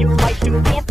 you, fight you, it.